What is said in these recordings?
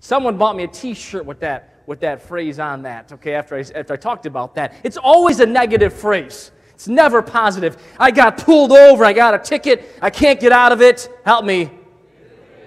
Someone bought me a T-shirt with that with that phrase on that. Okay, after I after I talked about that, it's always a negative phrase. It's never positive. I got pulled over. I got a ticket. I can't get out of it. Help me.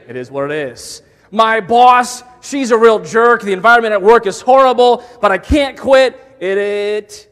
It is what it is. My boss, she's a real jerk. The environment at work is horrible, but I can't quit. It it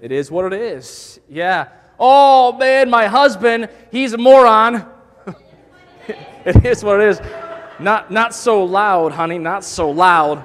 it is what it is. Yeah. Oh man, my husband, he's a moron. it is what it is. Not, not so loud, honey, not so loud.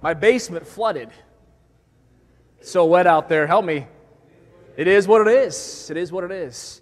My basement flooded. So wet out there. Help me. It is what it is. It is what it is.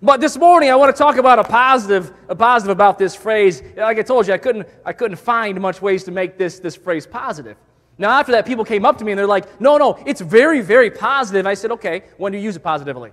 But this morning I want to talk about a positive, a positive about this phrase. Like I told you, I couldn't, I couldn't find much ways to make this, this phrase positive. Now after that, people came up to me and they're like, no, no, it's very, very positive. I said, okay, when do you use it positively?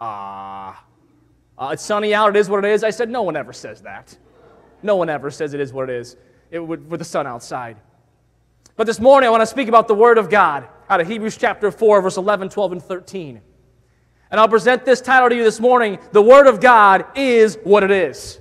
Ah. Uh, Uh, it's sunny out, it is what it is. I said, no one ever says that. No one ever says it is what it is it, with, with the sun outside. But this morning, I want to speak about the Word of God out of Hebrews chapter 4, verse 11, 12, and 13. And I'll present this title to you this morning The Word of God is what it is.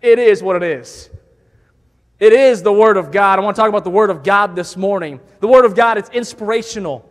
It is what it is. It is the Word of God. I want to talk about the Word of God this morning. The Word of God, it's inspirational,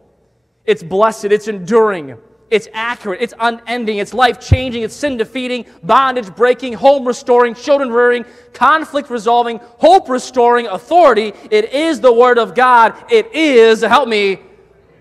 it's blessed, it's enduring. It's accurate, it's unending, it's life changing, it's sin defeating, bondage breaking, home restoring, children rearing, conflict resolving, hope restoring, authority. It is the Word of God. It is, help me,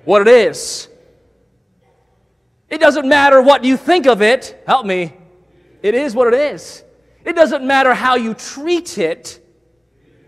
what it is. It doesn't matter what you think of it, help me, it is what it is. It doesn't matter how you treat it,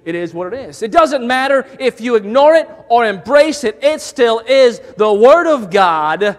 it is what it is. It doesn't matter if you ignore it or embrace it, it still is the Word of God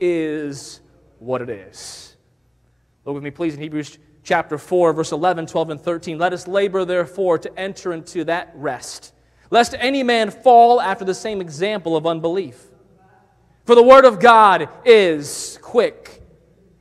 is what it is. Look with me, please, in Hebrews chapter 4, verse 11, 12, and 13. Let us labor, therefore, to enter into that rest, lest any man fall after the same example of unbelief. For the word of God is quick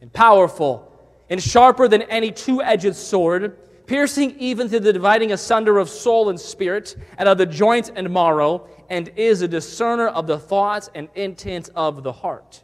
and powerful and sharper than any two edged sword, piercing even to the dividing asunder of soul and spirit, and of the joints and marrow, and is a discerner of the thoughts and intents of the heart.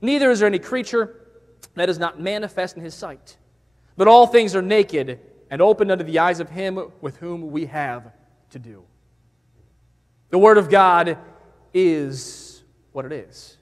Neither is there any creature that is not manifest in his sight. But all things are naked and open unto the eyes of him with whom we have to do. The Word of God is what it is.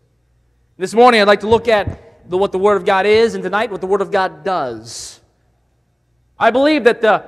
This morning, I'd like to look at the, what the Word of God is, and tonight, what the Word of God does. I believe that the,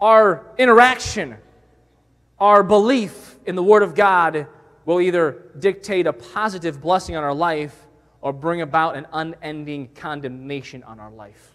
our interaction, our belief in the Word of God will either dictate a positive blessing on our life or bring about an unending condemnation on our life.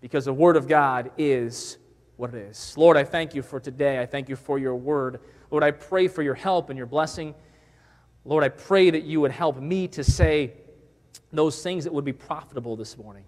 Because the Word of God is what it is. Lord, I thank you for today. I thank you for your Word. Lord, I pray for your help and your blessing. Lord, I pray that you would help me to say those things that would be profitable this morning,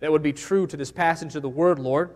that would be true to this passage of the Word, Lord.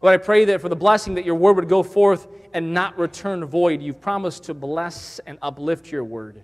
Lord, I pray that for the blessing that your Word would go forth and not return void. You've promised to bless and uplift your Word.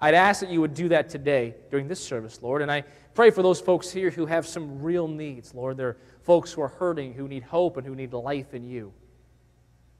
I'd ask that you would do that today during this service, Lord. And I pray for those folks here who have some real needs, Lord. They're folks who are hurting, who need hope, and who need life in you.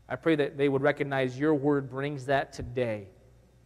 I pray that they would recognize your word brings that today.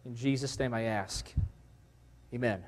In Jesus' name I ask. Amen.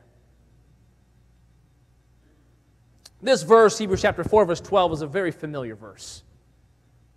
This verse, Hebrews chapter 4, verse 12, is a very familiar verse.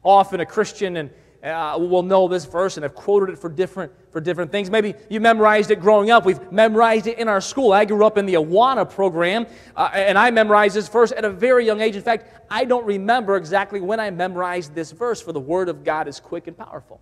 Often a Christian and uh, will know this verse and have quoted it for different, for different things. Maybe you memorized it growing up. We've memorized it in our school. I grew up in the Awana program, uh, and I memorized this verse at a very young age. In fact, I don't remember exactly when I memorized this verse, for the Word of God is quick and powerful.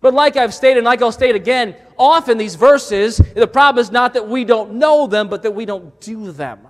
But like I've stated, and like I'll state again, often these verses, the problem is not that we don't know them, but that we don't do them.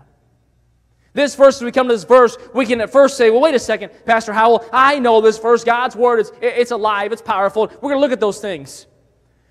This verse, as we come to this verse, we can at first say, well, wait a second, Pastor Howell, I know this verse. God's word is it's alive, it's powerful. We're going to look at those things.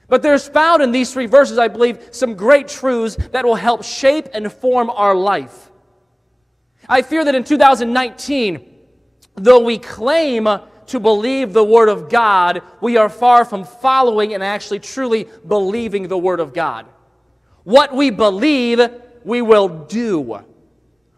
But there's found in these three verses, I believe, some great truths that will help shape and form our life. I fear that in 2019, though we claim to believe the Word of God, we are far from following and actually truly believing the Word of God. What we believe, we will do.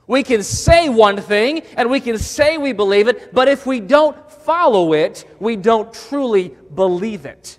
We can say one thing and we can say we believe it, but if we don't follow it, we don't truly believe it.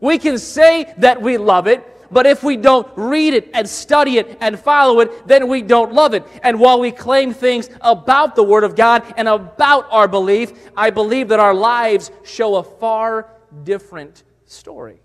We can say that we love it, But if we don't read it and study it and follow it, then we don't love it. And while we claim things about the Word of God and about our belief, I believe that our lives show a far different story.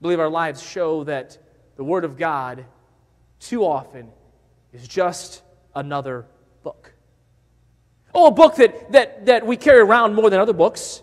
I believe our lives show that the Word of God too often is just another book. Oh, a book that, that, that we carry around more than other books.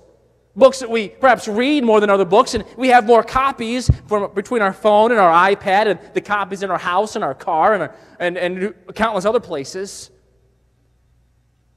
Books that we perhaps read more than other books, and we have more copies from between our phone and our iPad, and the copies in our house and our car, and, our, and, and countless other places.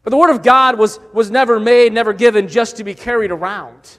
But the Word of God was, was never made, never given just to be carried around.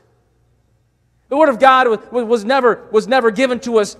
The Word of God was, was, never, was never given to us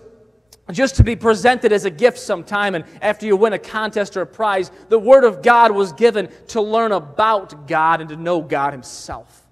just to be presented as a gift sometime and after you win a contest or a prize. The Word of God was given to learn about God and to know God Himself.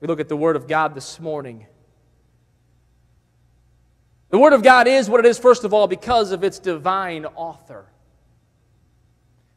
We look at the Word of God this morning. The Word of God is what it is, first of all, because of its divine author.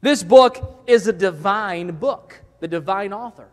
This book is a divine book, the divine author.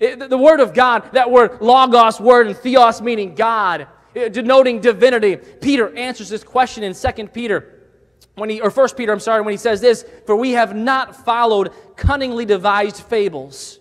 It, the Word of God, that word logos word and theos meaning God, Uh, denoting divinity. Peter answers this question in 2 Peter when he or 1 Peter, I'm sorry, when he says this, for we have not followed cunningly devised fables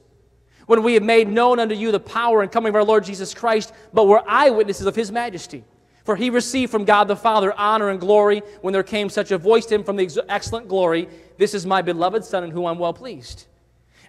when we have made known unto you the power and coming of our Lord Jesus Christ, but were eyewitnesses of his majesty. For he received from God the Father honor and glory when there came such a voice to him from the excellent glory, This is my beloved Son in whom I'm well pleased.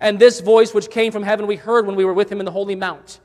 And this voice which came from heaven we heard when we were with him in the holy mount.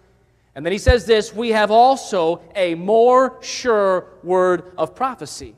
And then he says this We have also a more sure word of prophecy.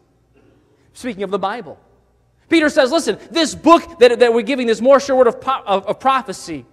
Speaking of the Bible. Peter says, listen, this book that, that we're giving, this more sure word of, of, of prophecy,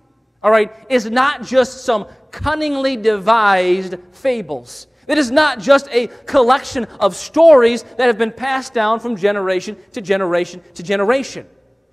all right, is not just some cunningly devised fables. It is not just a collection of stories that have been passed down from generation to generation to generation.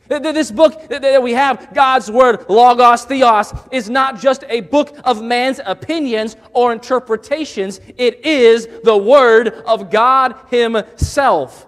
This book that we have, God's Word, Logos Theos, is not just a book of man's opinions or interpretations. It is the Word of God Himself.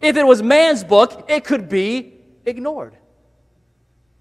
If it was man's book, it could be ignored.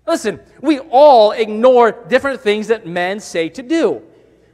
Listen, we all ignore different things that men say to do.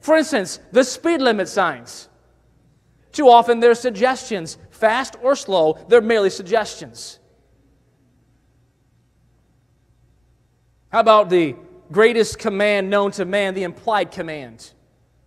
For instance, the speed limit signs. Too often they're suggestions, fast or slow, they're merely suggestions. How about the greatest command known to man, the implied command?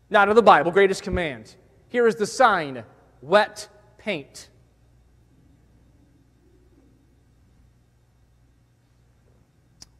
Not of the Bible, greatest command. Here is the sign wet paint.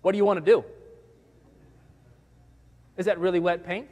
What do you want to do? Is that really wet paint?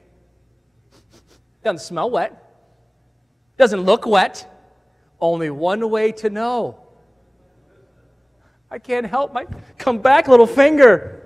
Doesn't smell wet. Doesn't look wet. Only one way to know. I can't help my come back, little finger.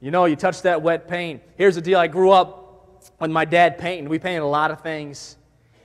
You know, you touch that wet paint. Here's the deal I grew up with my dad painting. We painted a lot of things.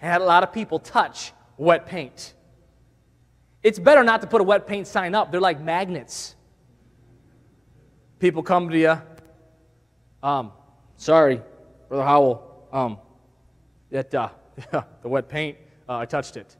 And had a lot of people touch wet paint. It's better not to put a wet paint sign up. They're like magnets. People come to you. Um, sorry, Brother Howell. Um, that uh, the wet paint, uh, I touched it.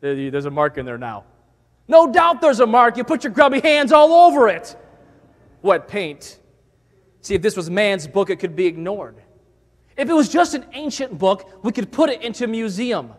There's a mark in there now. No doubt there's a mark. You put your grubby hands all over it. Wet paint. See, if this was man's book, it could be ignored. If it was just an ancient book, we could put it into a museum.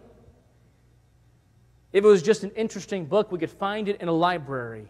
If it was just an interesting book, we could find it in a library.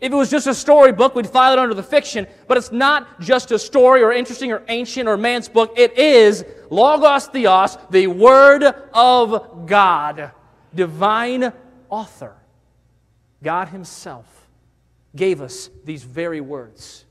If it was just a storybook, we'd file it under the fiction, but it's not just a story or interesting or ancient or man's book. It is Logos Theos, the Word of God, divine author. God Himself gave us these very words.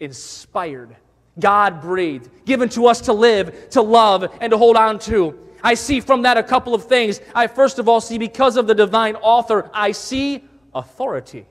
Inspired, God breathed, given to us to live, to love, and to hold on to. I see from that a couple of things. I first of all see because of the divine author, I see authority.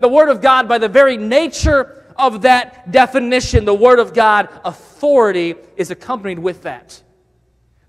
The Word of God, by the very nature of that definition, the Word of God, authority is accompanied with that.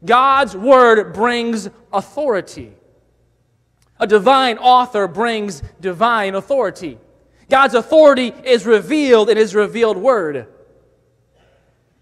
God's Word brings authority. A divine author brings divine authority. God's authority is revealed in His revealed Word.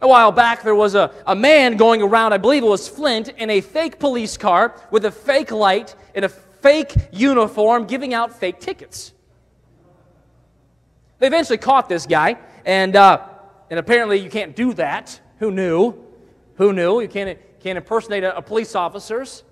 A while back, there was a, a man going around, I believe it was Flint, in a fake police car with a fake light in a fake uniform giving out fake tickets. They eventually caught this guy, and, uh, and apparently you can't do that. Who knew? Who knew? You can't, can't impersonate a, a police officers.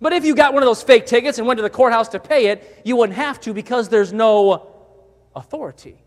But if you got one of those fake tickets and went to the courthouse to pay it, you wouldn't have to because there's no authority.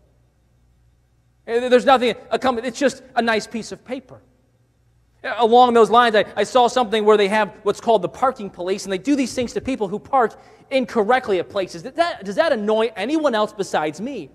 Eh, there's nothing, it's just a nice piece of paper. Eh, along those lines, I, I saw something where they have what's called the parking police, and they do these things to people who park incorrectly at places. Does that, does that annoy anyone else besides me?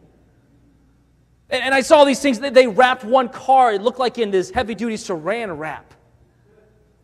And, and I saw these things, they, they wrapped one car, it looked like in this heavy duty saran wrap.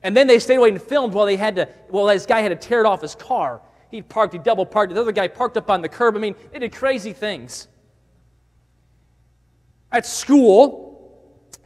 And then they stayed away and filmed while they had to, well, this guy had to tear it off his car. He parked, he double parked. The other guy parked up on the curb. I mean, they did crazy things. At school,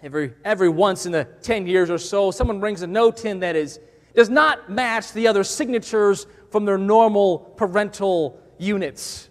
every, every once in the 10 years or so, someone brings a note in that is, does not match the other signatures from their normal parental units.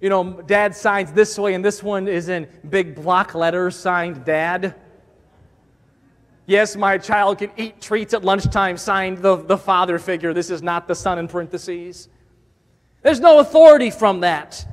You know, dad signs this way, and this one is in big block letters signed dad. Yes, my child can eat treats at lunchtime, signed the, the father figure. This is not the son in parentheses. There's no authority from that.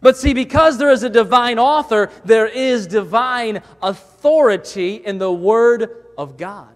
But see, because there is a divine author, there is divine authority in the Word of God.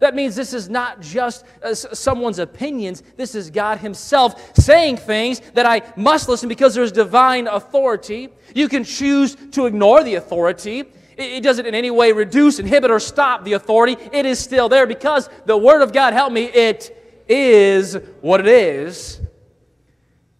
That means this is not just uh, someone's opinions. This is God Himself saying things that I must listen because there's divine authority. You can choose to ignore the authority. It doesn't in any way reduce, inhibit, or stop the authority. It is still there because the Word of God, help me, it is what it is.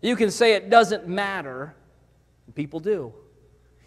You can say it doesn't matter. People do.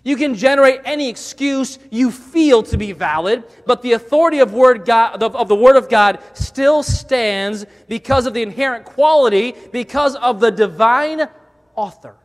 You can generate any excuse you feel to be valid, but the authority of, word God, of the Word of God still stands because of the inherent quality, because of the divine author.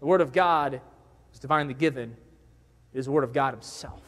The Word of God is divinely given, it is the Word of God Himself.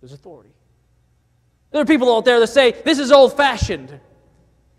There's authority. There are people out there that say, this is old fashioned.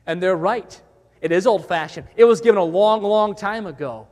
And they're right. It is old fashioned. It was given a long, long time ago.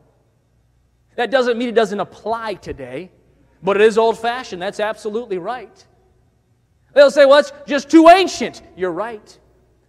That doesn't mean it doesn't apply today, but it is old fashioned. That's absolutely right. They'll say, well, it's just too ancient. You're right.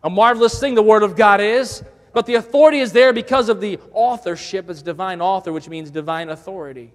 A marvelous thing the Word of God is, but the authority is there because of the authorship as divine author, which means divine authority.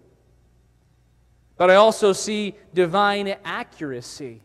But I also see divine accuracy.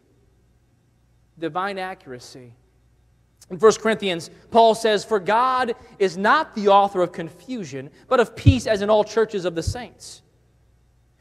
Divine accuracy. In 1 Corinthians, Paul says, For God is not the author of confusion, but of peace, as in all churches of the saints.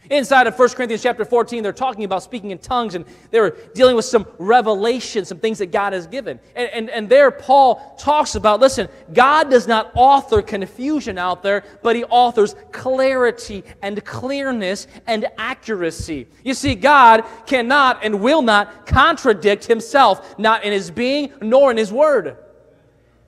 Inside of 1 Corinthians chapter 14, they're talking about speaking in tongues and they're dealing with some revelation, some things that God has given. And, and, and there, Paul talks about listen, God does not author confusion out there, but he authors clarity and clearness and accuracy. You see, God cannot and will not contradict himself, not in his being nor in his word.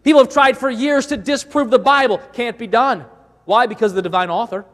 People have tried for years to disprove the Bible. Can't be done. Why? Because of the divine author.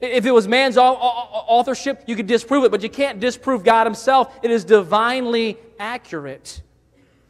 If it was man's authorship, you could disprove it, but you can't disprove God Himself. It is divinely accurate.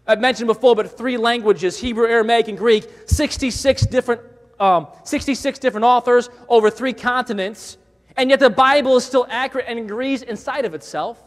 I've mentioned before, but three languages Hebrew, Aramaic, and Greek, 66 different, um, 66 different authors over three continents, and yet the Bible is still accurate and agrees inside of itself.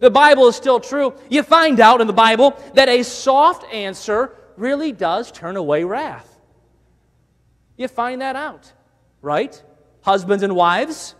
The Bible is still true. You find out in the Bible that a soft answer really does turn away wrath. You find that out, right? Husbands and wives,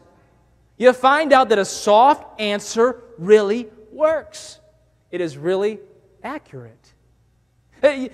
you find out that a soft answer really works. It is really accurate.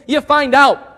You find out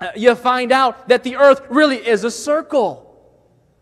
uh, you find out that the earth really is a circle.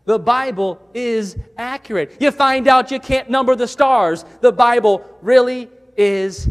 The Bible is accurate. You find out you can't number the stars. The Bible really is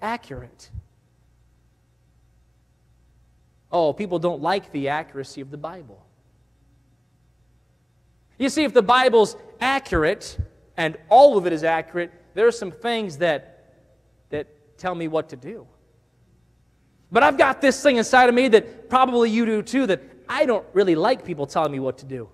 accurate. Oh, people don't like the accuracy of the Bible. You see, if the Bible's accurate, and all of it is accurate, there are some things that, that tell me what to do. But I've got this thing inside of me that probably you do too, that I don't really like people telling me what to do.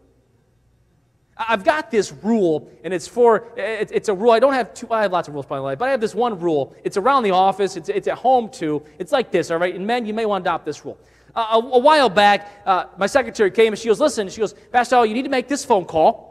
I've got this rule, and it's for, it's a rule. I don't have two, I have lots of rules in my life, but I have this one rule. It's around the office, it's, it's at home too. It's like this, all right? And men, you may want to adopt this rule. Uh, a, a, while back, uh, my secretary came and she goes, Listen, she goes, Pastor Howell, you need to make this phone call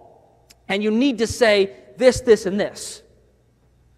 and you need to say this, this, and this.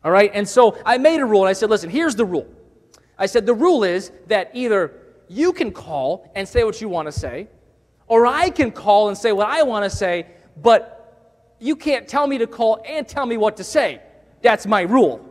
All right? And so I made a rule and I said, Listen, here's the rule. I said, The rule is that either you can call and say what you want to say, or I can call and say what I want to say, but you can't tell me to call and tell me what to say. That's my rule.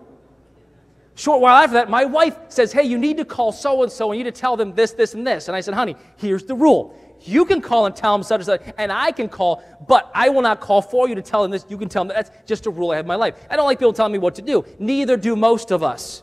Short while after that, my wife says, Hey, you need to call so and so and you need to tell them this, this, and this. And I said, Honey, here's the rule. You can call and tell them such and such, and I can call, but I will not call for you to tell them this. You can tell them that's just a rule I have in my life. I don't like people telling me what to do. Neither do most of us.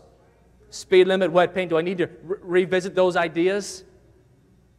Speed limit, wet paint. Do I need to re- revisit those ideas?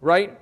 Right?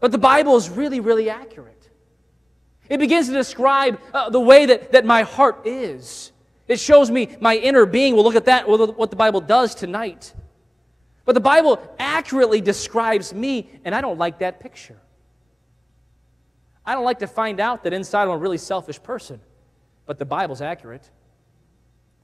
But the Bible is really, really accurate. It begins to describe uh, the way that, that my heart is. It shows me my inner being. We'll look at that, what the Bible does tonight. But the Bible accurately describes me, and I don't like that picture. I don't like to find out that inside I'm a really selfish person, but the Bible's accurate.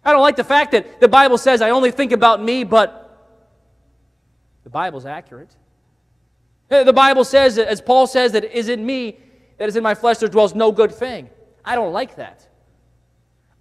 I don't like the fact that the Bible says I only think about me, but the Bible's accurate. Eh, the Bible says, as Paul says, that is in me, that is in my flesh, there dwells no good thing. I don't like that.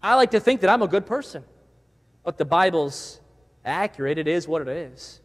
I like to think that I'm a good person. But the Bible's accurate. It is what it is.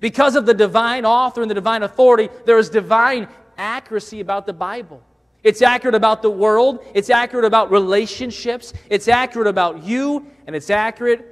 Because of the divine author and the divine authority, there is divine accuracy about the Bible. It's accurate about the world, it's accurate about relationships, it's accurate about you, and it's accurate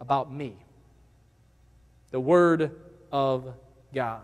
about me. The Word of God.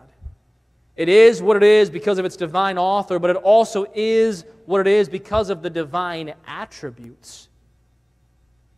It is what it is because of its divine author, but it also is what it is because of the divine attributes.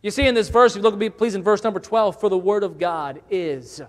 You see in this verse, if you look at me, please, in verse number 12, for the Word of God is.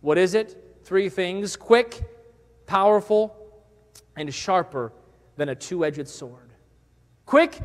What is it? Three things quick, powerful, and sharper than a two edged sword. Quick,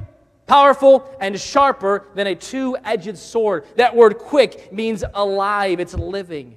powerful, and sharper than a two edged sword. That word quick means alive, it's living.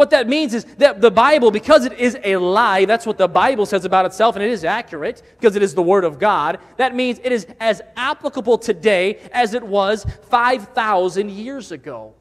What that means is that the Bible, because it is alive, that's what the Bible says about itself, and it is accurate because it is the Word of God. That means it is as applicable today as it was 5,000 years ago.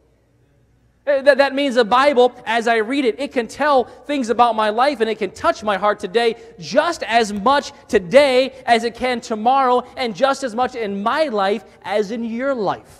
Uh, that means the Bible, as I read it, it can tell things about my life and it can touch my heart today just as much today as it can tomorrow, and just as much in my life as in your life.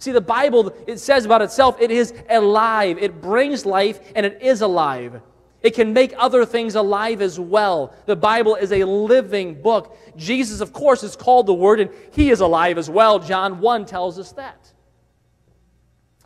See, the Bible, it says about itself, it is alive. It brings life and it is alive. It can make other things alive as well. The Bible is a living book. Jesus, of course, is called the Word, and He is alive as well. John 1 tells us that.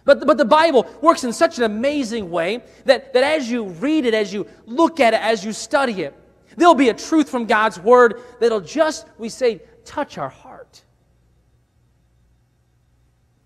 But, but the Bible works in such an amazing way that, that as you read it, as you look at it, as you study it, there'll be a truth from God's Word that'll just, we say, touch our heart.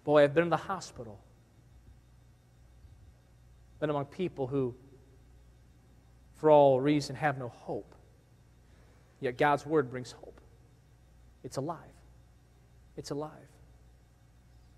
Boy, I've been in the hospital, been among people who, for all reason, have no hope. Yet God's Word brings hope. It's alive. It's alive.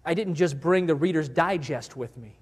I didn't just bring the Reader's Digest with me,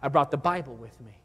I brought the Bible with me.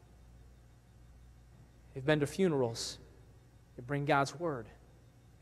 I've been to funerals, you bring God's Word,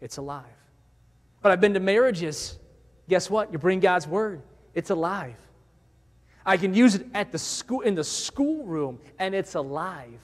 it's alive. But I've been to marriages, guess what? You bring God's Word, it's alive. I can use it at the school in the schoolroom and it's alive.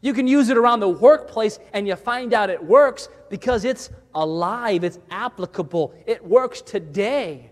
You can use it around the workplace and you find out it works because it's alive, it's applicable, it works today.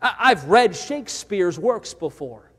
I've read Shakespeare's works before.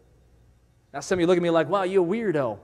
Now, some of you look at me like, wow, you're a weirdo.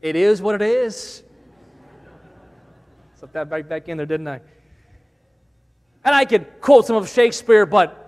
It is what it is. Slipped that right back in there, didn't I? And I could quote some of Shakespeare, but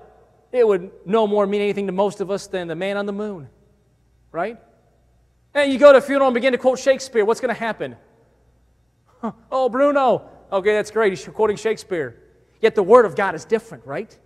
it would no more mean anything to most of us than the man on the moon, right? And you go to a funeral and begin to quote Shakespeare, what's going to happen? Huh. Oh, Bruno. Okay, that's great. He's quoting Shakespeare. Yet the Word of God is different, right?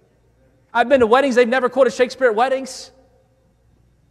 I've been to weddings, they've never quoted Shakespeare at weddings.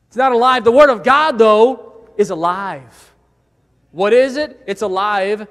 It's not alive. The Word of God, though, is alive. What is it? It's alive.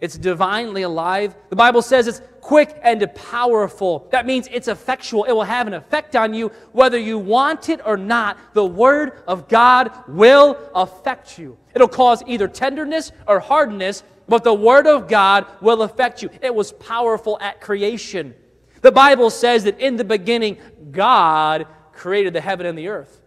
It's divinely alive. The Bible says it's quick and powerful. That means it's effectual. It will have an effect on you whether you want it or not. The Word of God will affect you. It'll cause either tenderness or hardness, but the Word of God will affect you. It was powerful at creation. The Bible says that in the beginning, God created the heaven and the earth.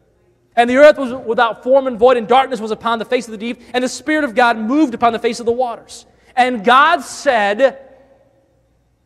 And the earth was without form and void, and darkness was upon the face of the deep, and the Spirit of God moved upon the face of the waters. And God said,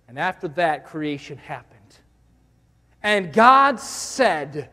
and after that, creation happened. And God said,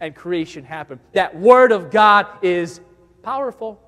and creation happened. That word of God is powerful.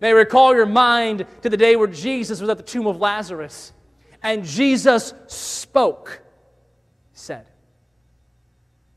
May recall your mind to the day where Jesus was at the tomb of Lazarus. And Jesus spoke, said.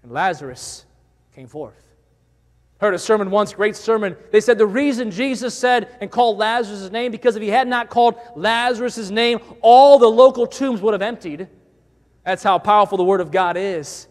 and Lazarus came forth. Heard a sermon once, great sermon. They said the reason Jesus said and called Lazarus' name, because if he had not called Lazarus' name, all the local tombs would have emptied. That's how powerful the Word of God is.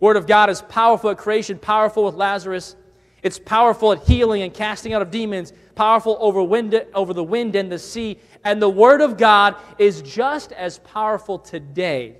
Word of God is powerful at creation, powerful with Lazarus. It's powerful at healing and casting out of demons, powerful over, wind, over the wind and the sea. And the Word of God is just as powerful today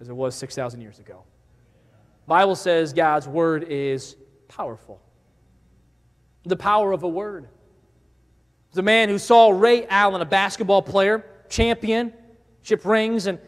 as it was 6,000 years ago. Bible says God's Word is powerful. The power of a word. The man who saw Ray Allen, a basketball player, champion, ship rings, and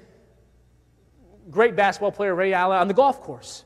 great basketball player, Ray Allen, on the golf course.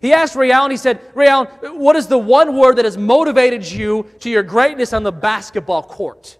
He asked Ray Allen, he said, Ray Allen, what is the one word that has motivated you to your greatness on the basketball court?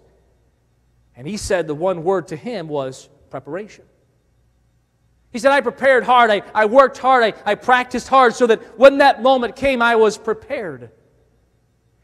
And he said the one word to him was preparation. He said, I prepared hard, I, I worked hard, I, I practiced hard so that when that moment came, I was prepared.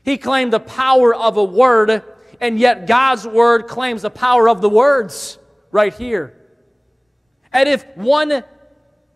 He claimed the power of a word, and yet God's word claims the power of the words right here. And if one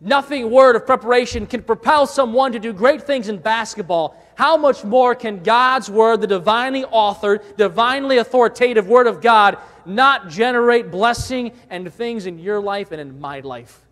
nothing word of preparation can propel someone to do great things in basketball, how much more can God's word, the divinely authored, divinely authoritative word of God, not generate blessing and things in your life and in my life?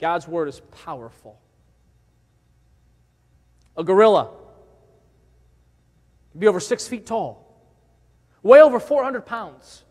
God's word is powerful. A gorilla can be over six feet tall, weigh over 400 pounds.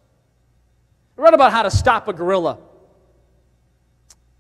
I read about how to stop a gorilla.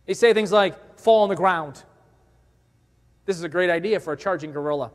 They say things like fall on the ground. This is a great idea for a charging gorilla.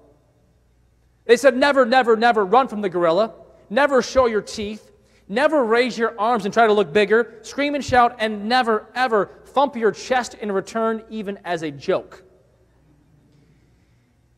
They said never, never, never run from the gorilla, never show your teeth, never raise your arms and try to look bigger, scream and shout, and never, ever thump your chest in return, even as a joke.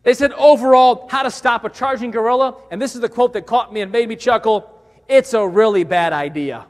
They said overall, how to stop a charging gorilla, and this is the quote that caught me and made me chuckle it's a really bad idea.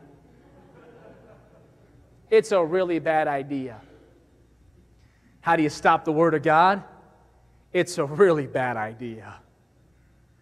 It's a really bad idea. How do you stop the Word of God? It's a really bad idea.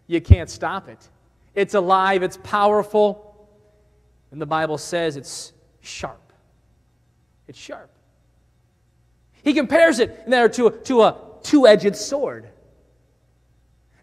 You can't stop it. It's alive, it's powerful, and the Bible says it's sharp. It's sharp. He compares it there to, to a two edged sword.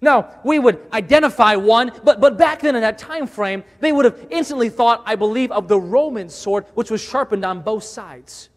Now, we would identify one, but, but back then in that time frame, they would have instantly thought, I believe, of the Roman sword, which was sharpened on both sides.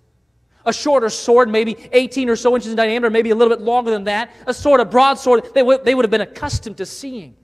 A shorter sword, maybe 18 or so inches in diameter, maybe a little bit longer than that. A sword, a broadsword, they would, they would have been accustomed to seeing.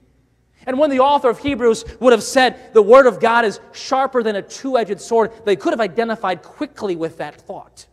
And when the author of Hebrews would have said the Word of God is sharper than a two edged sword, they could have identified quickly with that thought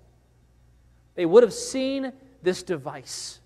they would have seen this device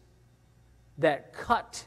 that cut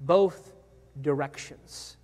both directions.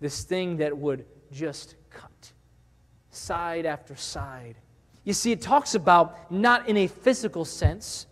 This thing that would just cut side after side. You see, it talks about not in a physical sense,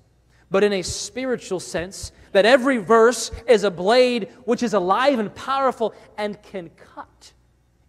but in a spiritual sense, that every verse is a blade which is alive and powerful and can cut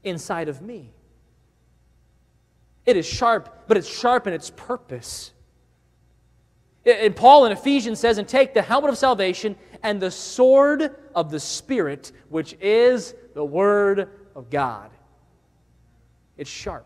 inside of me. It is sharp, but it's sharp in its purpose. And Paul in Ephesians says, and take the helmet of salvation and the sword of the Spirit, which is the Word of God. It's sharp.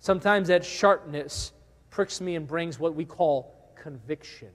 Sometimes that sharpness pricks me and brings what we call conviction.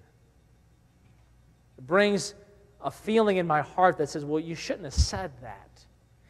It brings a feeling in my heart that says, well, you shouldn't have said that.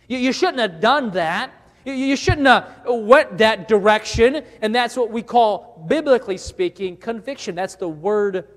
You, you shouldn't have done that. You shouldn't uh, have went that direction, and that's what we call, biblically speaking, conviction. That's the Word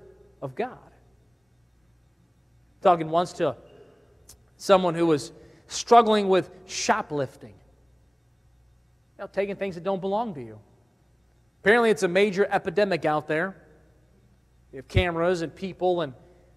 of God. Talking once to someone who was struggling with shoplifting, you know, taking things that don't belong to you. Apparently, it's a major epidemic out there. You have cameras and people, and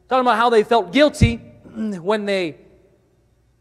talking about how they felt guilty when they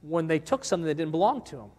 when they took something that didn't belong to them.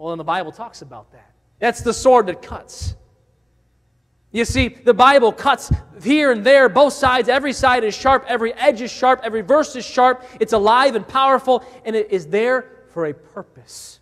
Well, then the Bible talks about that. That's the sword that cuts. You see, the Bible cuts here and there, both sides. Every side is sharp, every edge is sharp, every verse is sharp. It's alive and powerful, and it is there for a purpose.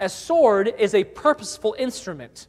A sword is a purposeful instrument.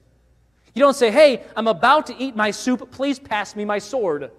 You don't say, hey, I'm about to eat my soup, please pass me my sword.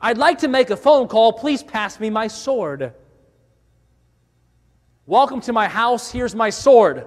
I'd like to make a phone call, please pass me my sword. Welcome to my house. Here's my sword.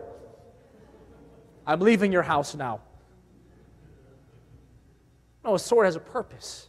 I'm leaving your house now. No, a sword has a purpose.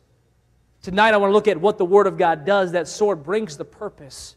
Tonight, I want to look at what the Word of God does. That sword brings the purpose.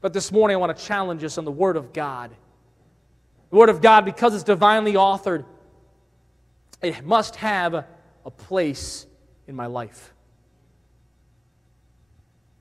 But this morning, I want to challenge us on the Word of God. The Word of God, because it's divinely authored, it must have a place in my life.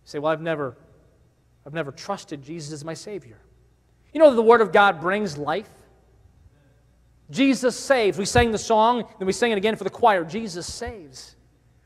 You say, Well, I've never, I've never trusted Jesus as my Savior. You know the Word of God brings life? Jesus saves. We sang the song, then we sang it again for the choir. Jesus saves.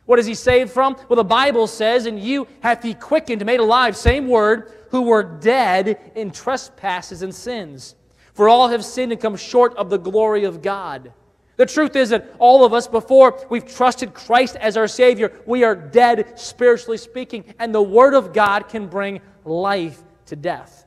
What is he saved from? Well, the Bible says, And you hath he quickened, made alive, same word, who were dead in trespasses and sins. For all have sinned and come short of the glory of God. The truth is that all of us, before we've trusted Christ as our Savior, we are dead, spiritually speaking, and the Word of God can bring life to death,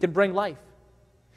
can bring life.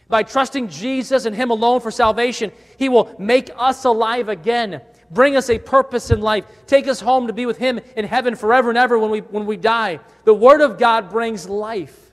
By trusting Jesus and Him alone for salvation, He will make us alive again, bring us a purpose in life, take us home to be with Him in heaven forever and ever when we, when we die. The Word of God brings life.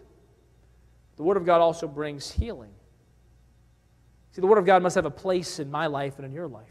The Word of God also brings healing. See, the Word of God must have a place in my life and in your life.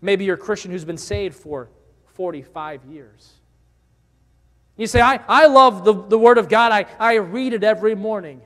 Maybe you're a Christian who's been saved for 45 years. You say, I, I love the, the Word of God, I, I read it every morning.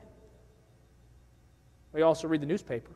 We also read the newspaper.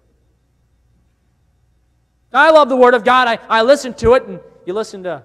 I love the Word of God. I, I listen to it, and you listen to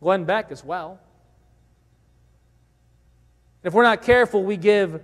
Glenn Beck as well. If we're not careful, we give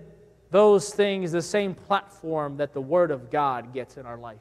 those things the same platform that the Word of God gets in our life.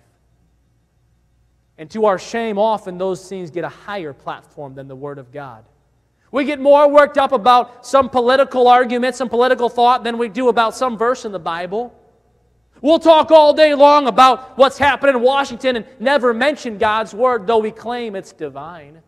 And to our shame, often those things get a higher platform than the Word of God. We get more worked up about some political argument, some political thought, than we do about some verse in the Bible. We'll talk all day long about what's happening in Washington and never mention God's Word, though we claim it's divine.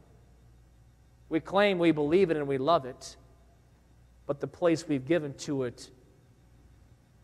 We claim we believe it and we love it, but the place we've given to it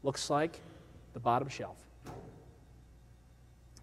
looks like the bottom shelf.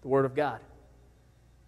The Word of God.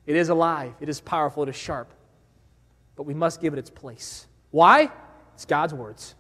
It is alive, it is powerful, it is sharp, but we must give it its place. Why? It's God's words.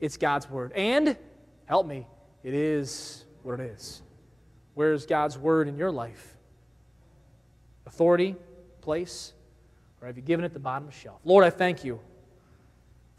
It's God's Word. And, help me, it is what it is. Where's God's word in your life? Authority, place, or have you given it the bottom shelf? Lord, I thank you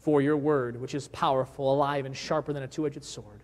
for your word, which is powerful, alive, and sharper than a two edged sword.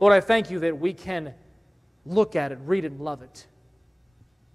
Lord, I thank you that we can look at it, read it, and love it.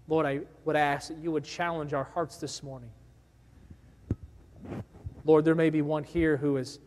Lord, I would ask that you would challenge our hearts this morning. Lord, there may be one here who has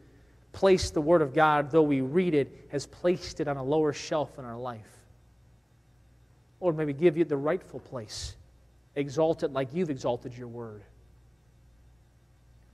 placed the Word of God, though we read it, has placed it on a lower shelf in our life. Lord, maybe give you the rightful place. Exalt it like you've exalted your word.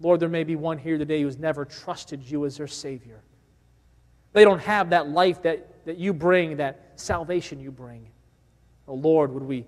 Lord, there may be one here today who's never trusted you as their Savior. They don't have that life that, that you bring, that salvation you bring. Oh, Lord, would we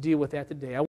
deal with that today? I